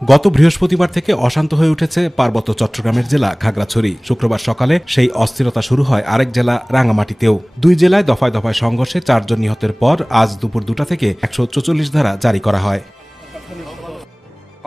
গত বৃহস্পতিবার থেকে অশান্ত হয়ে উঠেছে পার্বত্য চট্টগ্রামের জেলা খাগড়াছড়ি। শুক্রবার সকালে সেই অস্থিরতা শুরু হয় আরেক জেলা রাঙামাটিতেও দুই জেলায় দফায় দফায় সংঘর্ষে চারজন নিহতের পর আজ দুপুর দুটা থেকে একশো ধারা জারি করা হয়।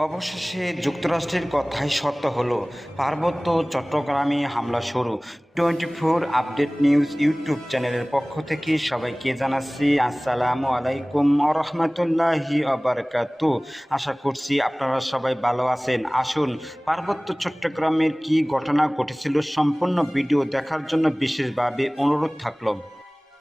অবশেষে যুক্তরাষ্ট্রের কথাই সত্য হলো, পার্বত্য চট্টগ্রামে হামলা শুরু। Twenty four update news YouTube চ্যানেলের পক্ষ থেকে সবাইকে জানাচ্ছি, আসসালামু আলাইকুম রহমতুল্লাহি আবরকাতু আশা করছি আপনারা সবাই ভালো আছেন। আসুন, পার্বত্য চট্টগ্রামের কি ঘটনা ঘটেছিল সম্পূর্ণ ভিডিও দেখার জন্য বিশেষভাবে অনুরোধ থাকল।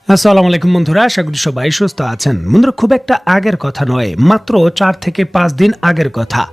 আসসালামু আলাইকুম বন্ধুরা, আশা করি সবাই সুস্থ আছেন। বন্ধুরা, খুব একটা আগের কথা নয়, মাত্র চার থেকে পাঁচ দিন আগের কথা।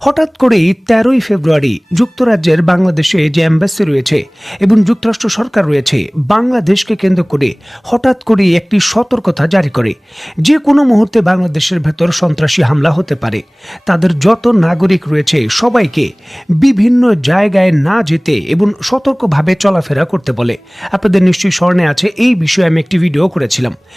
হঠাৎ করেই তেরোই ফেব্রুয়ারি যুক্তরাজ্যের বাংলাদেশে যে অ্যাম্বাসি রয়েছে এবং যুক্তরাষ্ট্র সরকার রয়েছে, বাংলাদেশকে কেন্দ্র করে হঠাৎ করেই একটি সতর্কতা জারি করে। যে কোনো মুহূর্তে বাংলাদেশের ভেতর সন্ত্রাসী হামলা হতে পারে। তাদের যত নাগরিক রয়েছে, সবাইকে বিভিন্ন জায়গায় না যেতে এবং সতর্কভাবে চলাফেরা করতে বলে। আপনাদের নিশ্চয়ই স্মরণে আছে, এই বিষয়ে আমি একটি ভিডিও করেছিলাম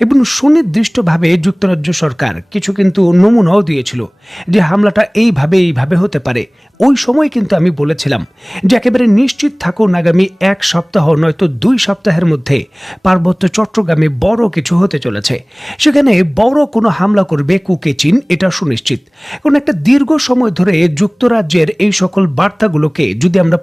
এবং সুনির্দিষ্টভাবে যুক্তরাজ্য সরকার কিছু কিন্তু নমুনাও দিয়েছিল যে হামলাটা এইভাবে এইভাবে হতে পারে। ওই সময় কিন্তু আমি বলেছিলাম যে একেবারে নিশ্চিত থাকুন আগামী এক সপ্তাহ নয়তো দুই সপ্তাহের মধ্যে পার্বত্য চট্টগ্রামে বড় কিছু হতে চলেছে। সেখানে বড় কোনো হামলা করবে কুকে চীন, এটা সুনিশ্চিত। কারণ একটা দীর্ঘ সময় ধরে যুক্তরাজ্যের এই সকল বার্তাগুলোকে যদি আমরা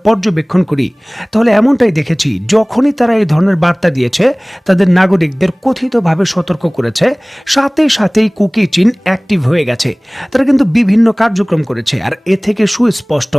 পর্যবেক্ষণ করি, তাহলে এমনটাই দেখেছি, যখনই তারা এই ধরনের বার্তা দিয়েছে, তাদের নাগরিকদের কথিতভাবে সতর্ক করেছে। সাথে সাথেই কুকি চীন অ্যাক্টিভ হয়ে গেছে। তারা কিন্তু বিভিন্ন কার্যক্রম করেছে। আর এ থেকে সুস্পষ্ট।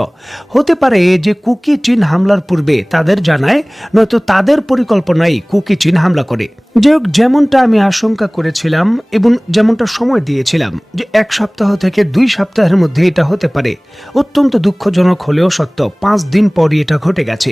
হতে পারে যে কুকি চীন হামলার পূর্বে তাদের জানায়, নয়তো তাদের পরিকল্পনায় কুকি চীন হামলা করে। যাই হোক যেমনটা আমি আশঙ্কা করেছিলাম এবং যেমনটা সময় দিয়েছিলাম যে এক সপ্তাহ থেকে দুই সপ্তাহের মধ্যে এটা হতে পারে, অত্যন্ত দুঃখজনক হলেও সত্য, পাঁচ দিন পরই এটা ঘটে গেছে।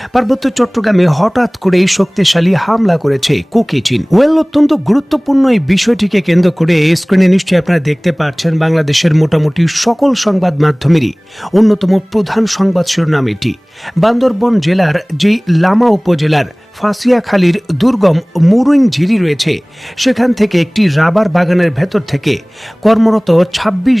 পার্বত্য চট্টগ্রামে হঠাৎ করেই শক্তিশালী হামলা করেছে কুকি চীন। ওয়েল, অত্যন্ত গুরুত্বপূর্ণ এই বিষয়টিকে কেন্দ্র করে স্ক্রিনে নিশ্চয়ই আপনারা দেখতে পাচ্ছেন বাংলাদেশের মোটামুটি সকল সংবাদ মাধ্যমেরই অন্যতম প্রধান সংবাদ শিরোনাম এটি। বান্দরবন জেলার যেই লামা উপজেলার ফাঁসিয়াখালীর দুর্গম মুরুইং ঝিরি রয়েছে। সেখান থেকে একটি রাবার বাগানের ভেতর থেকে কর্মরত ২৬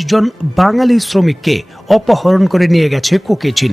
জন বাঙালি শ্রমিককে অপহরণ করে নিয়ে গেছে কুকেচিন।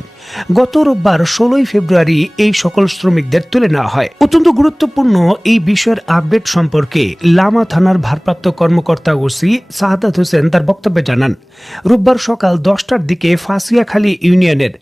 গত রোববার ষোলোই ফেব্রুয়ারি এই সকল শ্রমিকদের তুলে নেওয়া হয়। অত্যন্ত গুরুত্বপূর্ণ এই বিষয়ের আপডেট সম্পর্কে লামা থানার ভারপ্রাপ্ত কর্মকর্তা ওসি সাহাদাত হোসেন তার বক্তব্যে জানান। রোববার সকাল দশটার দিকে ফাঁসিয়াখালী ইউনিয়নের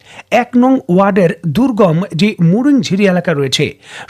এক নং ওয়ার্ডের দুর্গম যে মুরুং ঝিরি এলাকা রয়েছে,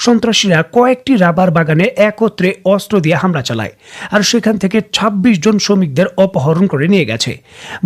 সন্ত্রাসীরা কয়েকটি রাবার বাগানে একত্রে অস্ত্র দিয়ে হামলা চালায় আর সেখান থেকে ২৬ জন শ্রমিকদের অপহরণ করে নিয়ে গেছে।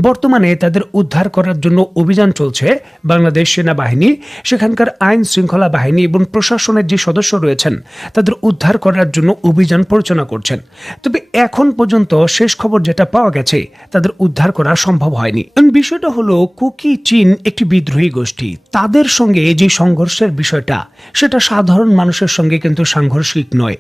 বর্তমানে তাদের উদ্ধার করার জন্য অভিযান চলছে বাংলাদেশ সেনাবাহিনী, সেখানকার আইন শৃঙ্খলা বাহিনী এবং প্রশাসনের যে সদস্য রয়েছেন, তাদের উদ্ধার করার জন্য অভিযান পরিচালনা করছেন। তবে এখন পর্যন্ত শেষ খবর যেটা পাওয়া গেছে, তাদের উদ্ধার করা সম্ভব হয়নি। বিষয়টা হলো, কুকি চীন একটি বিদ্রোহী গোষ্ঠী। তাদের সঙ্গে যে সংঘর্ষের বিষয়টা, সেটা সাধারণ মানুষের সঙ্গে কিন্তু সাংঘর্ষিক নয়।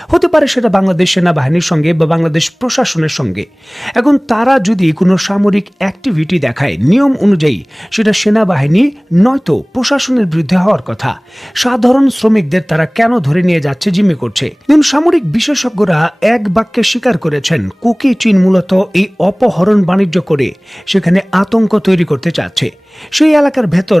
হতে পারে সেটা বাংলাদেশ সেনাবাহিনীর সঙ্গে বা বাংলাদেশ প্রশাসনের সঙ্গে। এখন তারা যদি কোনো সামরিক অ্যাক্টিভিটি দেখায়, নিয়ম অনুযায়ী সেটা সেনাবাহিনী নয়তো প্রশাসনের বিরুদ্ধে হওয়ার কথা। সাধারণ শ্রমিকদের তারা কেন ধরে নিয়ে যাচ্ছে, জিম্মি করছে? সামরিক বিশেষজ্ঞরা এক বাক্যে স্বীকার করেছেন, কুকি চীন মূলত এই অপহরণ বাণিজ্য করে সেখানে আতঙ্ক তৈরি করতে চাচ্ছে। সেই এলাকার ভেতর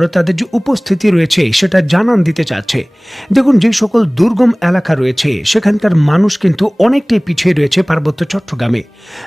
তাদের যে উপস্থিতি রয়েছে, সেটা জানান দিতে চাচ্ছে। দেখুন, যে সকল দুর্গম এলাকা রয়েছে, সেখানকার মানুষ কিন্তু অনেকটাই পিছিয়ে রয়েছে পার্বত্য চট্টগ্রামে।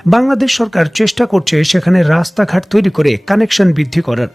বাংলাদেশ সরকার চেষ্টা করছে সেখানে রাস্তাঘাট তৈরি করে কানেকশন বৃদ্ধি করার।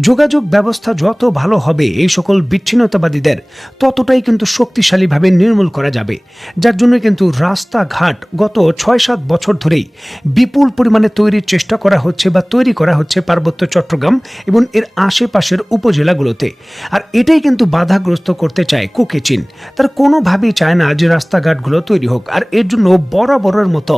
যোগাযোগ ব্যবস্থা যত ভালো হবে, এই সকল বিচ্ছিন্নতাবাদীদের ততটাই কিন্তু শক্তিশালীভাবে নির্মূল করা যাবে। যার জন্য কিন্তু রাস্তাঘাট গত ছয় সাত বছর ধরেই বিপুল পরিমাণে তৈরির চেষ্টা করা হচ্ছে বা তৈরি করা হচ্ছে পার্বত্য চট্টগ্রাম এবং এর আশেপাশের উপজেলাগুলোতে। আর এটাই কিন্তু বাধাগ্রস্ত করতে চায় কুকি চীন। তার কোনোভাবেই চায় না যে রাস্তাঘাটগুলো তৈরি হোক। আর এর জন্য বরাবরের মতো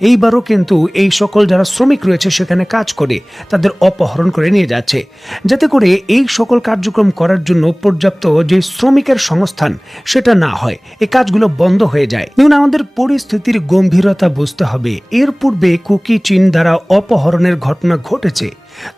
এইবারও কিন্তু এই সকল যারা শ্রমিক রয়েছে সেখানে কাজ করে, তাদের অপহরণ করে নিয়ে যাচ্ছে। যাতে করে এই সকল কার্যক্রম করার জন্য পর্যাপ্ত যে শ্রমিকের সংস্থান, সেটা না হয়। এই কাজগুলো বন্ধ হয়ে যায়। দেখুন আমাদের পরিস্থিতির গম্ভীরতা বুঝতে হবে। এর পূর্বে কুকি চীন দ্বারা অপহরণের ঘটনা ঘটেছে।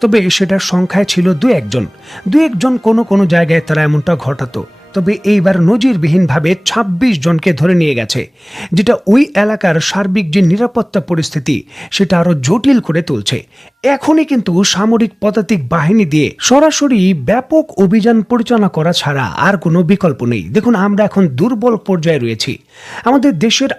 তবে সেটার সংখ্যায় ছিল দু একজন। দু একজন কোনো কোনো জায়গায় তারা এমনটা ঘটাতো। তবে এইবার নজিরবিহীনভাবে ২৬ জনকে ধরে নিয়ে গেছে, যেটা ওই এলাকার সার্বিক যে নিরাপত্তা পরিস্থিতি, সেটা আরও জটিল করে তুলছে। এখনই কিন্তু সামরিক পদাতিক বাহিনী দিয়ে সরাসরি ব্যাপক অভিযান পরিচালনা করা ছাড়া আর কোনো বিকল্প নেই। দেখুন, আমরা এখন দুর্বল পর্যায়ে রয়েছি। আমাদের দেশের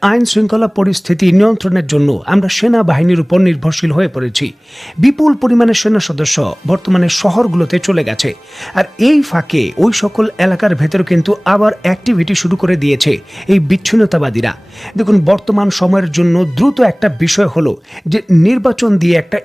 আইন শৃঙ্খলা পরিস্থিতি নিয়ন্ত্রণের জন্য আমরা সেনাবাহিনীর উপর নির্ভরশীল হয়ে পড়েছি। বিপুল পরিমাণে সেনা সদস্য বর্তমানে শহরগুলোতে চলে গেছে। আর এই ফাঁকে ওই সকল এলাকার ভেতর কিন্তু আবার অ্যাক্টিভিটি শুরু করে দিয়েছে এই বিচ্ছিন্নতাবাদীরা। দেখুন, বর্তমান সময়ের জন্য দ্রুত একটা বিষয় হলো যে নির্বাচন দিয়ে একটা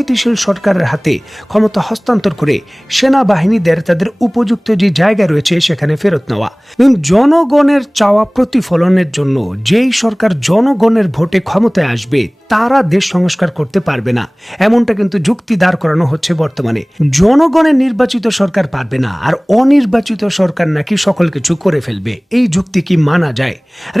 স্থিতিশীল সরকারের হাতে ক্ষমতা হস্তান্তর করে সেনাবাহিনীদের তাদের উপযুক্ত যে জায়গা রয়েছে সেখানে ফেরত নেওয়া। এবং জনগণের চাওয়া প্রতিফলনের জন্য যেই সরকার জনগণের ভোটে ক্ষমতায় আসবে তারা দেশ সংস্কার করতে পারবে না। এমনটা কিন্তু যুক্তি দাঁড় করানো হচ্ছে বর্তমানে। জনগণের নির্বাচিত সরকার পারবে না, আর অনির্বাচিত সরকার নাকি সকল কিছু করে ফেলবে। এই যুক্তি কি মানা যায়? আর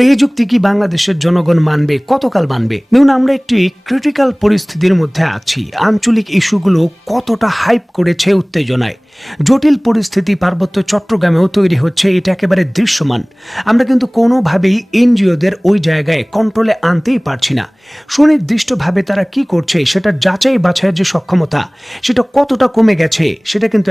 এই যুক্তি কি বাংলাদেশের জনগণ মানবে? কতকাল মানবে? দেখুন, আমরা একটি ক্রিটিক্যাল পরিস্থিতির মধ্যে আছি। আঞ্চলিক ইস্যুগুলো কতটা হাইপ করেছে উত্তেজনায়। জটিল পরিস্থিতি পার্বত্য চট্টগ্রামেও তৈরি হচ্ছে, এটা একেবারে দৃশ্যমান। আমরা কিন্তু কোনোভাবেই এনজিওদের ওই জায়গায় কন্ট্রোলে আনতেই পারছি না। সুনির্দিষ্টভাবে তারা কি করছে, সেটা যাচাই বাছাইয়ের যে সক্ষমতা, সেটা কতটা কমে গেছে, সেটা কিন্তু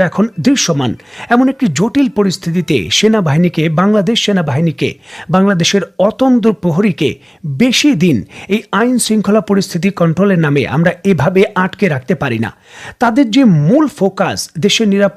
এখন দৃশ্যমান। এমন একটি জটিল পরিস্থিতিতে সেনাবাহিনীকে, বাংলাদেশ সেনাবাহিনীকে, বাংলাদেশের অতন্ত্র প্রহরীকে বেশি দিন এই আইন শৃঙ্খলা পরিস্থিতি কন্ট্রোলের নামে আমরা এভাবে আটকে রাখতে পারি না। তাদের যে মূল ফোকাস দেশের নিরাপত্তা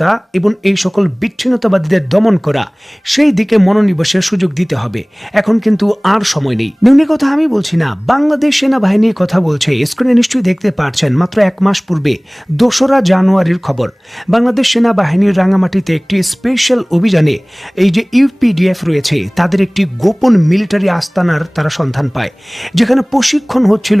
এবং এই সকল বিচ্ছিন্নতাবাদীদের দমন করা, সেই দিকে মনোনিবেশের সুযোগ দিতে হবে। এখন কিন্তু আর সময় নেই। নিম্ন কথা আমি বলছি না। বাংলাদেশ সেনাবাহিনীর কথা বলছে। স্ক্রিনে নিশ্চয়ই দেখতে পারছেন, মাত্র এক মাস পূর্বে দোসরা জানুয়ারির খবর। বাংলাদেশ সেনাবাহিনীর রাঙামাটিতে একটি স্পেশাল অভিযানে এই যে ইউপিডিএফ রয়েছে, তাদের একটি গোপন মিলিটারি আস্তানার তারা সন্ধান পায়, যেখানে প্রশিক্ষণ হচ্ছিল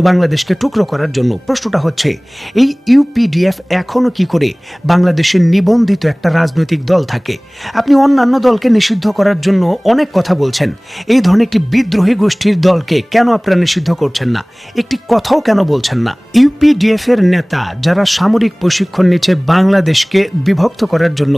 বাংলাদেশকে টুকরো করার জন্য। প্রশ্নটা হচ্ছে, এই ইউপিডিএফ এখনও কি করে বাংলাদেশের নিবন্ধিত একটা রাজনৈতিক দল থাকে। আপনি অন্যান্য দলকে নিষিদ্ধ করার জন্য অনেক কথা বলছেন। এই ধরনের একটি বিদ্রোহী গোষ্ঠীর দলকে কেন আপনারা নিষিদ্ধ করছেন না? একটি কথাও কেন বলছেন না? ইউপিডিএফ এর নেতা যারা সামরিক প্রশিক্ষণ নিচ্ছে বাংলাদেশকে বিভক্ত করার জন্য,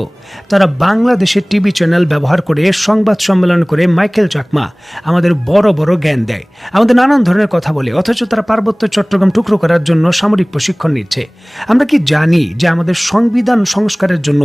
তারা বাংলাদেশের টিভি চ্যানেল ব্যবহার করে সংবাদ সম্মেলন করে মাইকেল চাকমা আমাদের বড় বড় জ্ঞান দেয়। আমাদের নানান ধরনের কথা বলে, অথচ তারা পার্বত্য চট্টগ্রাম টুকরো করার জন্য সামরিক প্রশিক্ষণ নিচ্ছে। আমরা কি জানি যে আমাদের সংবিধান সংস্কারের জন্য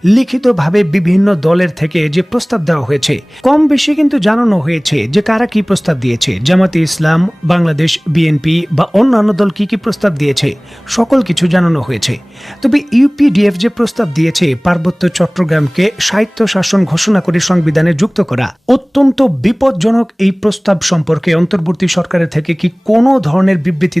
লিখিতভাবে বিভিন্ন দলের থেকে যে প্রস্তাব দেওয়া হয়েছে, কম বেশি কিন্তু জানানো হয়েছে যে কারা কি প্রস্তাব দিয়েছে। জামাতে ইসলাম, বাংলাদেশ, বিএনপি বা অন্যান্য দল কি কি প্রস্তাব দিয়েছে, সকল কিছু জানানো হয়েছে। তবে ইউপিডিএফ যে প্রস্তাব দিয়েছে, পার্বত্য চট্টগ্রামকে সাহিত্য শাসন ঘোষণা করে সংবিধানে যুক্ত করা, অত্যন্ত বিপজ্জনক এই প্রস্তাব সম্পর্কে অন্তর্বর্তী সরকারের থেকে কি কোনো ধরনের বিবৃতি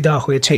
দেওয়া হয়েছে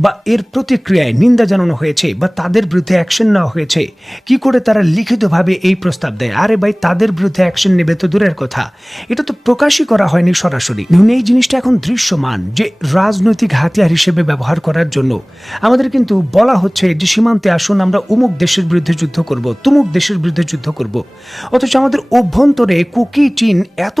বা এর প্রতিক্রিয়ায় নিন্দা জানানো হয়েছে বা তাদের বিরুদ্ধে অ্যাকশন নেওয়া হয়েছে কি করে তারা লিখিতভাবে এই প্রস্তাব দেয়? আরে ভাই, তাদের বিরুদ্ধে অ্যাকশন নেবে তো দূরের কথা। এটা তো প্রকাশই করা হয়নি সরাসরি। এই জিনিসটা এখন দৃশ্যমান যে রাজনৈতিক হাতিয়ার হিসেবে ব্যবহার করার জন্য। আমাদের কিন্তু বলা হচ্ছে যে সীমান্তে আসুন, আমরা উমুক দেশের বিরুদ্ধে যুদ্ধ করব, তুমুক দেশের বিরুদ্ধে যুদ্ধ করব। অথচ আমাদের অভ্যন্তরে কুকি, চীন এত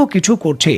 কিছু করছে।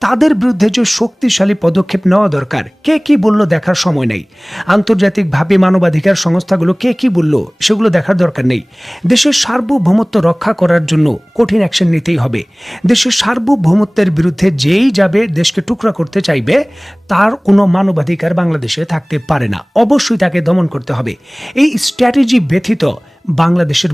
তাদের বিরুদ্ধে যে শক্তিশালী পদক্ষেপ নেওয়া দরকার, কে কি বলল দেখার সময় নেই। আন্তর্জাতিকভাবে মানবাধিকার সংস্থাগুলো কে কি বলল, সেগুলো দেখার দরকার নেই। দেশের সার্বভৌমত্ব রক্ষা করার জন্য কঠিন অ্যাকশন নিতেই হবে। দেশের সার্বভৌমত্বের বিরুদ্ধে যেই যাবে, দেশকে টুকরা করতে চাইবে, তার কোনো মানবাধিকার বাংলাদেশে থাকতে পারে না। অবশ্যই তাকে দমন করতে হবে। এই স্ট্র্যাটেজি ব্যথিত বাংলাদেশের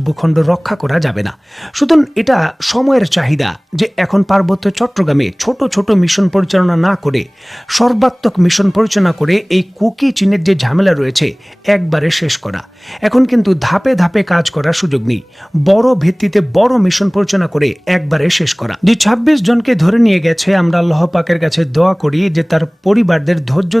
ভূখণ্ড রক্ষা করা যাবে না। সুতরাং এটা সময়ের চাহিদা যে এখন পার্বত্য চট্টগ্রামে ছোট ছোট মিশন পরিচালনা না করে, সর্বাত্মক মিশন পরিচালনা করে এই কুকি চীনের যে ঝামেলা রয়েছে, একবারে শেষ করা। এখন কিন্তু ধাপে ধাপে কাজ করার সুযোগ নেই। বড় ভিত্তিতে বড় মিশন পরিচালনা করে একবারে শেষ করা। যে ছাব্বিশ জনকে ধরে নিয়ে গেছে, আমরা আল্লাহ পাকের কাছে দোয়া করি যে তার পরিবারদের ধৈর্য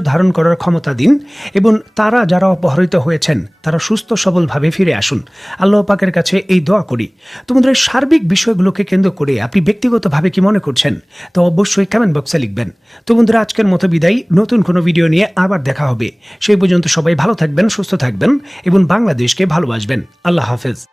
ধারণ করার ক্ষমতা দিন এবং তারা যারা অপহৃত হয়েছেন, তারা সুস্থ সবলভাবে ফিরে আসুন। আল্লাহ পাকের কাছে এই দোয়া করি। তোমাদের সার্বিক বিষয়গুলোকে কেন্দ্র করে আপনি ব্যক্তিগতভাবে কি মনে করছেন? তো অবশ্যই কমেন্ট বক্সে লিখবেন। তো বন্ধুরা, আজকের মতো বিদায়। নতুন কোনো ভিডিও নিয়ে আবার দেখা হবে। সেই পর্যন্ত সবাই ভালো থাকবেন, সুস্থ থাকবেন এবং বাংলাদেশকে ভালোবাসবেন। আল্লাহ হাফেজ।